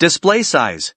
Display size.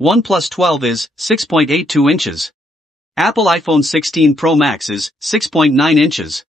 OnePlus 12 is 6.82 inches. Apple iPhone 16 Pro Max is 6.9 inches.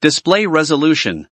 Display resolution.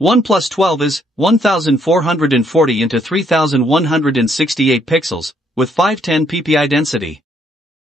OnePlus 12 is 1440 into 3168 pixels with 510 ppi density.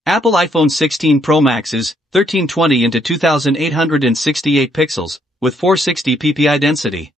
Apple iPhone 16 Pro Max is 1320 into 2868 pixels with 460 ppi density.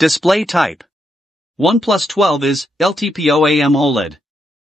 Display type. OnePlus 12 is LTPO AM OLED.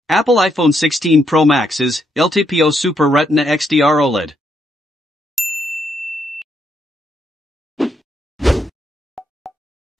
Apple iPhone 16 Pro Max is LTPO Super Retina XDR OLED.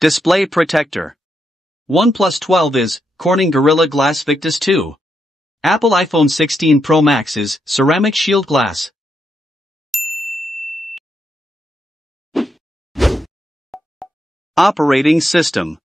Display protector. OnePlus 12 is Corning Gorilla Glass Victus 2. Apple iPhone 16 Pro Max is Ceramic Shield Glass. Operating System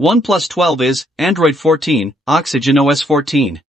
OnePlus 12 is Android 14, Oxygen OS 14.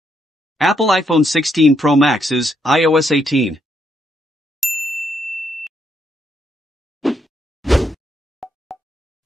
Apple iPhone 16 Pro Max is iOS 18.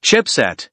Chipset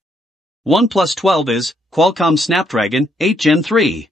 OnePlus 12 is Qualcomm Snapdragon 8 Gen 3.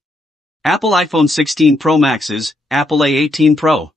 Apple iPhone 16 Pro Maxes, Apple A18 Pro.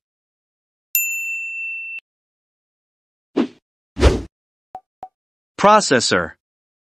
Processor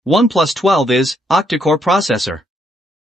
OnePlus 12 is octa-core processor.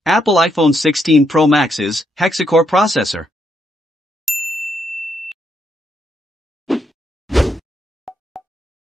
Apple iPhone 16 Pro Max is hexa-core processor.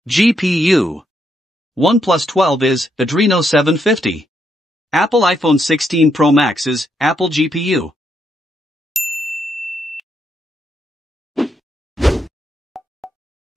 GPU OnePlus 12 is Adreno 750. Apple iPhone 16 Pro Max is Apple GPU.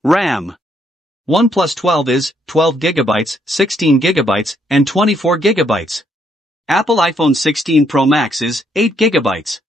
RAM OnePlus 12 is 12 GB, 16 GB, and 24 GB. Apple iPhone 16 Pro Max is 8 GB.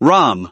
ROM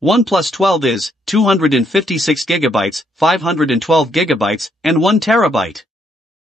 OnePlus 12 is 256 GB, 512 GB, and 1 TB.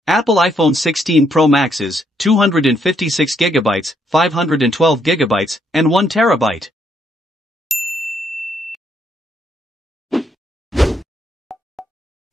Apple iPhone 16 Pro Max is 256 GB, 512 GB, and 1 TB.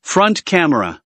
Front camera.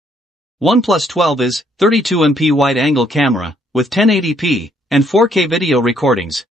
OnePlus 12 is 32MP wide-angle camera with 1080p and 4K video recordings.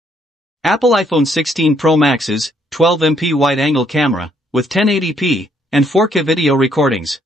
Apple iPhone 16 Pro Max is 12MP wide-angle camera with 1080p and 4K video recordings.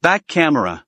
Back camera.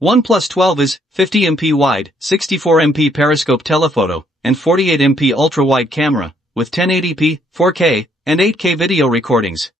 OnePlus 12 is 50MP wide, 64MP periscope telephoto, and 48MP ultra-wide camera with 1080p, 4K, and 8K video recordings.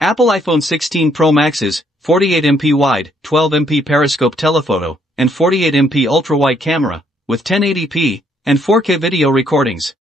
Apple iPhone 16 Pro Max is 48MP wide, 12MP periscope telephoto, and 48MP ultra-wide camera, with 1080p, and 4K video recordings.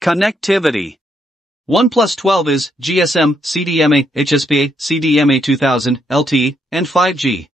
Connectivity OnePlus 12 is GSM, CDMA, HSPA, CDMA 2000, LTE, and 5G.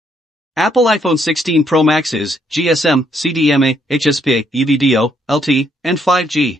Apple iPhone 16 Pro Max is GSM, CDMA, HSPA, EVDO, LTE, and 5G.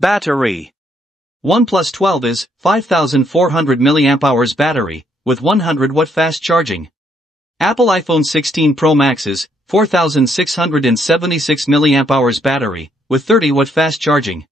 Battery OnePlus 12 is 5400 mAh battery with 100 watt fast charging. Apple iPhone 16 Pro Max is 4676 mAh battery with 30 watt fast charging.